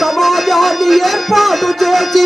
సమాజాన్ని ఏర్పాటు చేసి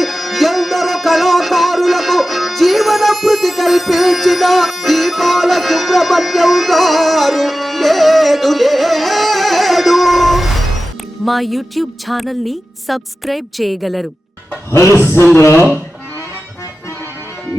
ఎందరో కళాకారులకు జీవన భృతి కల్పించిన దీపాల సుబ్రహ్మణ్యం గారు. లేడు లేడు మా యూట్యూబ్ ఛానల్ని సబ్స్క్రైబ్ చేయగలరు. హరిశ్చంద్ర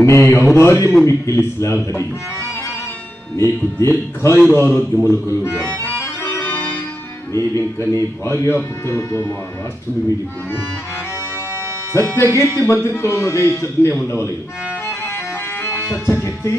నీ ఔదార్యము మిక్కిలి శ్లాఘని నీకు దీర్ఘాయుర ఆరోగ్యములు కలుగుగా నీవింక నీ భార్యాపుత్రులతో మా రాష్ట్రం వీడికి సత్యకీర్తి మంత్రిత్వంలో జయించటనే ఉండవలేదు. సత్యకీర్తి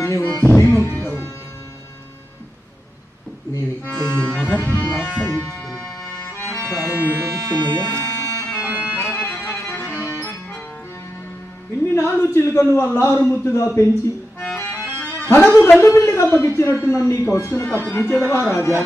నీవు శ్రీమంతుడవు కాలం విడవచ్చుమయ్యా ఇన్ని నాడు చిలుకను అల్లారు ముద్దుగా పెంచి కడకు గండు బిల్లిగా అప్పగించినట్టు నన్ను నీకు అవసరం అప్పగించేదవా రాజా?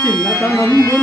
చిన్నతనం నుండి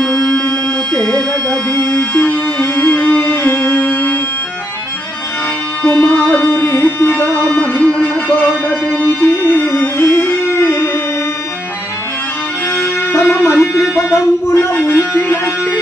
నన్ను చేరగదీసి కుమారు రీతిగా మన్నన తోడ తమ మంత్రి పదంబున ఉంచినట్టి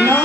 నా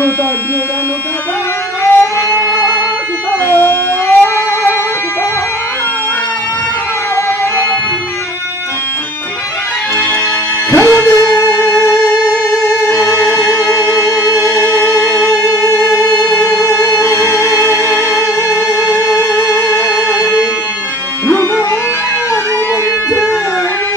नोटा नोटा नोटा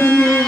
Amen.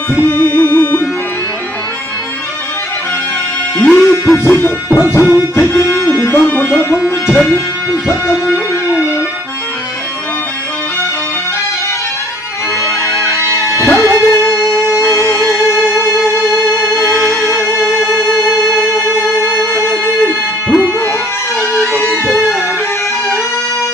పటుకున్నారసి ఈ కుసిత ప్రసూతికి ఇదమదము చరిత్ర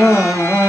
ah. ah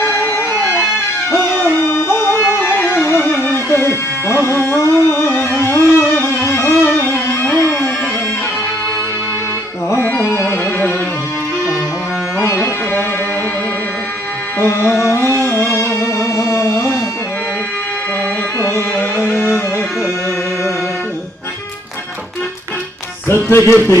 సత్యకీర్తి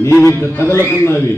నీవింక కదలకున్నావి.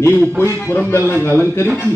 నీవు పోయి పురం బెల్లంగా అలంకరించి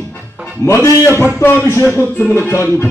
మదీయ పట్టాభిషేకోత్సములు సాధింపు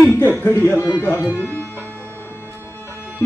ఇంకెక్కడి అలంకారము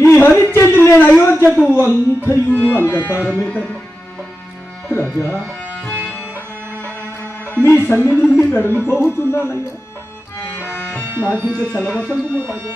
ఈ హరిచంద్రు నేను అయోధ్యకు అంతయు అంధకారమే కదా రాజా మీ సన్ని నుండి వెడలిపోతున్నానయ్యా నాకింక సెలవసంతము రాజా.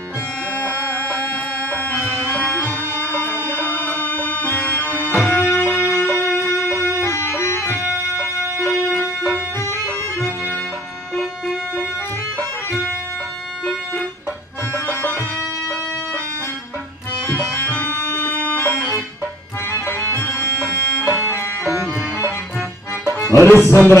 హరిశ్చంద్ర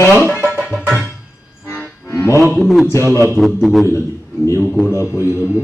మాకు నువ్వు చాలా ప్రొద్దుపోయినది నీవు కూడా పోయినము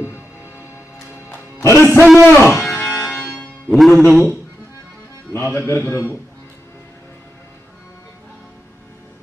హరిశ్చంద్ర! ఉండుండము. నా దగ్గరకు రమ్ము.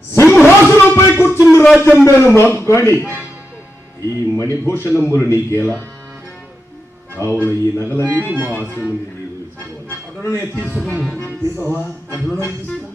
సింహాసనంపై కూర్చున్న రాజ్యం నేను మాకు కాని ఈ మణిభూషణములు నీకేలా? కావున ఈ నగలన్నీ మా ఆశ్రమం తీసుకోవాలి. అటులోనే తీసుకున్నాను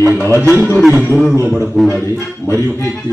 ఈ రాజేంద్రుడు ఇందులో లోబడకున్నాడే మరి ఒక వ్యక్తి.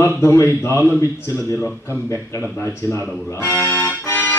నాడక్కర యజ్ఞార్థమై దానమిచ్చినది రొక్కం బెక్కడ దాచినాడవురా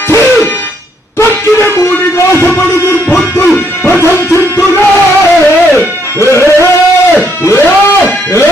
ఛీ! కక్కిన కూడి నాశపడుగు పొద్దులు ప్రశంసింతురా ఏ! ఏ! ఏ!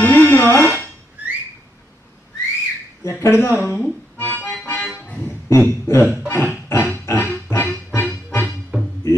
మునీంద్ర ఎక్కడి దారుణము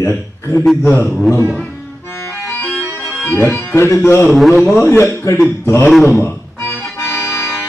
ఎక్కడిదా రుణమా ఎక్కడిదా రుణమా ఎక్కడి దారుణమా?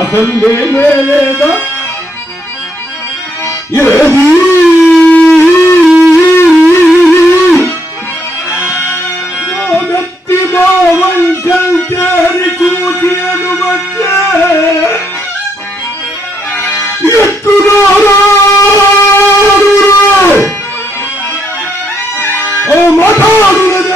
అసలు లేనే లేదా? ఏది మోగత్తి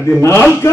అది నాల్క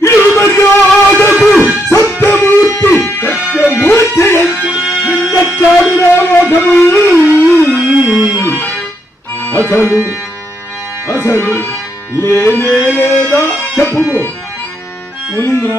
ఈ మర్యాదకు సత్యమూర్తి సత్యమూర్తి అసలు అసలు లేనే లేదా చెప్పుము. మునీంద్ర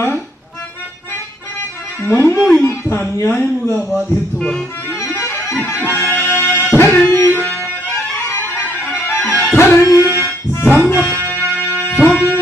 మమ్ము ఇంత అన్యాయముగా బాధితువా? ధరణి ధరణి సర్వ సంవిదే.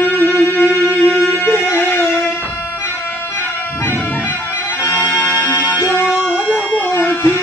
దానవాసి.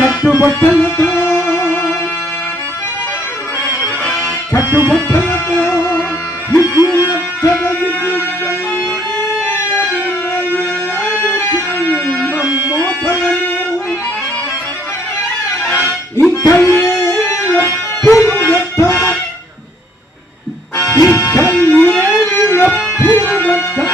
కట్టుబట్టలతో కట్టుబట్టలతో విద్యుత్తర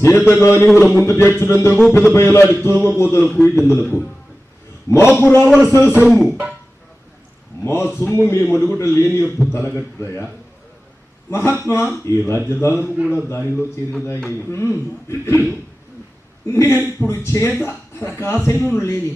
చేతగాని ఊర ముందు చేర్చునందుకు పిదపయ్యలాంటి తూగు కూతురు పూజందులకు మాకు రావలసిన సొమ్ము. మా సొమ్ము మీ మడుగుట లేని యొక్క తలగట్టుదయా? మహాత్మా! ఈ రాజధానం కూడా దానిలో చేరినదా నేను ఇప్పుడు చేత రకాశైన లేని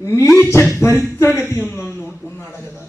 నీచ దరిద్రగతి నన్ను ఉన్నాడు కదా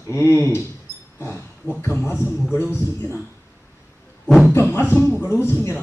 ఒక్క మాసం గడువు సుంగిన ఒక్క మాసం గడువు సుంగిన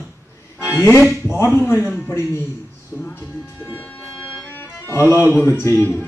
ఏ పాడునైనా పడి నీ సొమ్ము చెల్లించుకున్నా అలా కూడా చేయము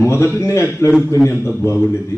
మొదటనే అట్లడుక్కుని ఎంత బాగుండేది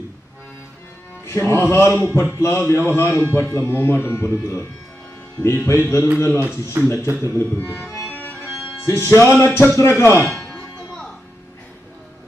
ఆహారము పట్ల వ్యవహారం పట్ల మోమాటం పలుకుతారు నీపై దరువుగా నా శిష్యు నక్షత్రకుని పలుకుతారు శిష్య నక్షత్రక.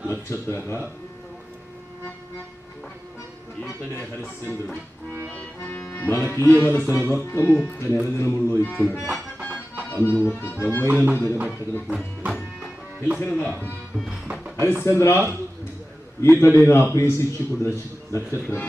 నక్షత్రక. ఈతడే హరిశ్చంద్రుడు మనకి ఇవ్వవలసిన రొక్కము ఒక్క నెల దినముల్లో ఇచ్చినాడు అందు ఒక్క ప్రవైనను దిగబెట్టగల తెలిసినదా? హరిశ్చంద్ర ఈతడే నా ప్రియ శిక్షకుడు నక్షత్రం.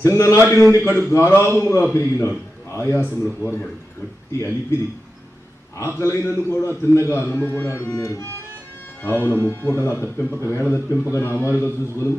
చిన్ననాటి నుండి కడు గారాభముగా పెరిగినాడు. ఆయాసములు కోరబడు వట్టి అలిపిరి. ఆకలైనను కూడా తిన్నగా అన్నము కూడా అడుగునేరు కావున ముప్పూటగా తప్పింపక వేళ తప్పింపక నా వారుగా చూసుకొని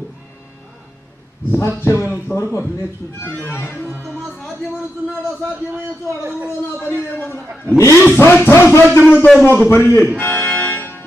సాధ్యమైనంత వరకు అట్లనే చూసుకున్నాను ఉత్తమ సాధ్యమనుతున్నాడు అసాధ్యమైన అడగలో నా పని ఏమన్నా? నీ సాధ్యాసాధ్యములతో మాకు పని లేదు.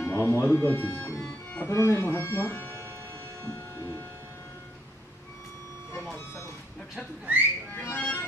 మా మారుగా చూసుకోండి అతనునే మహాత్మా.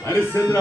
హరిశ్చంద్ర!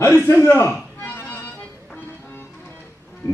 హరిశ్చంద్ర!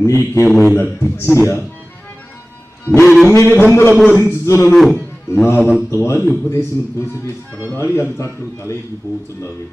నీకేమైనా పిచ్చియా నేను ఎన్ని విధముల బోధించుతున్నాను నా వంత వారి ఉపదేశం తోసివేసి పడదాని అవి తట్లు తలెక్కిపోతున్నావు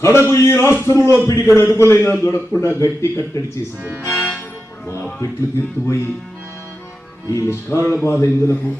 కడకు ఈ రాష్ట్రంలో పిడికడు అడుగులైనా దొరకకుండా గట్టి కట్టడి చేసింది మా పెట్లు తీర్తుపోయి ఈ నిష్కారణ బాధ ఇందులకు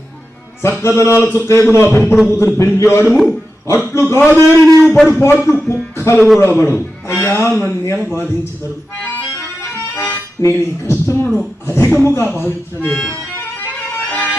చక్కదనాల చుక్కేపు నా పెంపుడు కూతురు పెళ్ళి ఆడుము. అట్లు కాదేని నీవు పడు పాటు కుక్కలు కూడా పడవు అయ్యా నన్నేల బాధించదరు నేను ఈ కష్టములను అధికముగా భావించలేదు.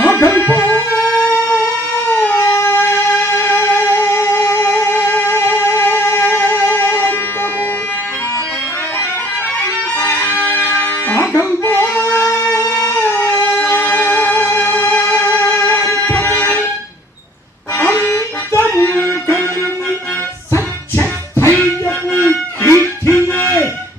ఆకల్ప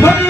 I'm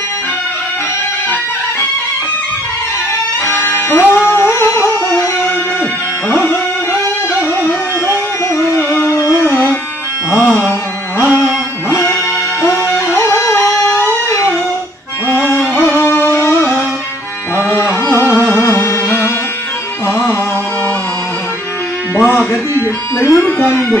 గతి గది ఎట్లయినా కానివ్వు.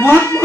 మహాత్మ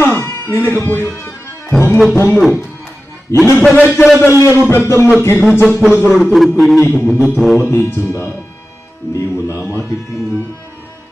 నిలకపోయవచ్చు పొమ్ము పొమ్ము ఇనుప గజ్జల తల్లియకు పెద్దమ్మ కిర్రు చెప్పులు కొడుకు నీకు ముందు త్రోవ తీర్చుందా? నీవు నా మాట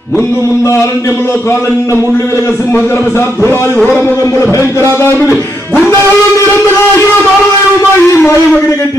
ముందు ముందు అరణ్యంలో కాళ్ళ ముళ్ళు విరగ సింహ గర్భ శార్థులాది హోరముగముల భయంకరాదాముడి గుండెలలో నిరంతరం ఆగిన మానవయుమా ఈ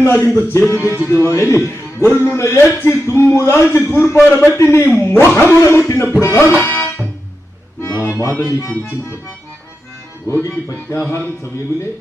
నాకింత చేతి తెచ్చుకువా గొల్లున ఏడ్చి తుమ్ము దాల్చి తూర్పార బట్టి నీ మొహమున ముట్టినప్పుడు కాదు. బాధ నీకు రుచింపదు రోగికి ప్రత్యాహారం సమయములే.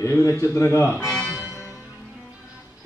ఏమి నక్షత్రగా?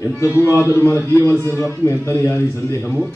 ఎంతకు అతడు మన తీయవలసిన రక్తం ఎంతని అని సందేహము?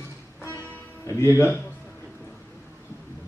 అడిగేగా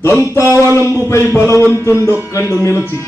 దంతావలంబుపై బలవంతుండొక్కండు నిలచి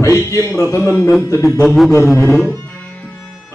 పైకి రతనం ఎంతటి బొబ్బుగరువులో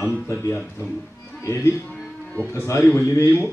అంతటి అర్థం ఏది? ఒక్కసారి వల్లివేయము.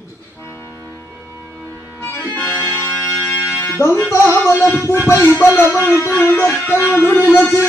దంతావలంపుపై బలవంతుడొక్కడు నిలచి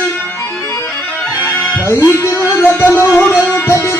పైకి రతనోడంతటి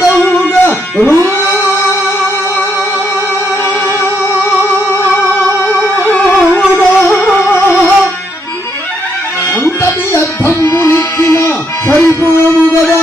అంతటి అర్థంబునిచ్చిన సరిపోవు కదా